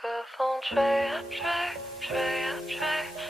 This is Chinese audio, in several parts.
可风吹呀吹，吹呀吹，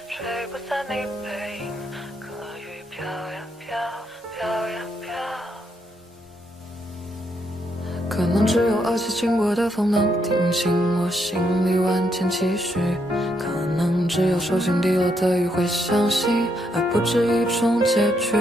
吹不散你背影。可雨飘呀飘，飘呀飘。可能只有恶气经过的风能听清我心里万千期许。可能只有手心滴落的雨会相信，爱不止一种结局。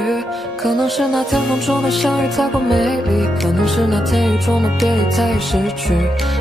可能是那天风中的相遇太过美丽，可能是那天雨中的别离太易失去。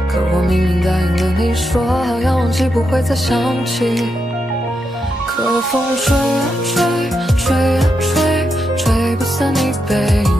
可我明明答应了你，说好要忘记，不会再想起。可风吹呀吹，吹呀吹，吹不散你背影。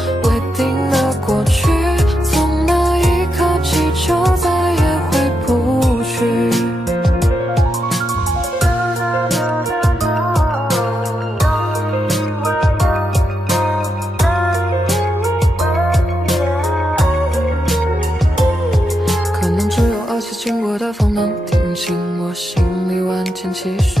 风能听清我心里万千期许，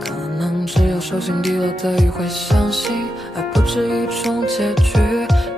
可能只有手心滴落的雨会相信，爱不止一种结局。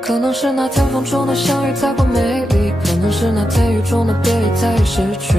可能是那天风中的相遇太过美丽，可能是那天雨中的别离太易失去。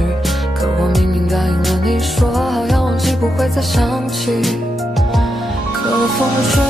可我明明答应了你，说好要忘记，不会再想起。可风吹，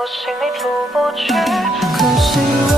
我，心里出不去。可惜